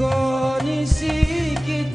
Go, ni sikit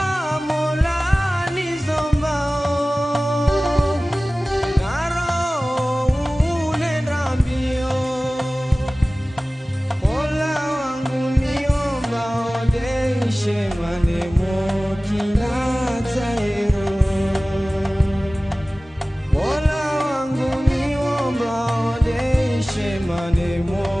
shame and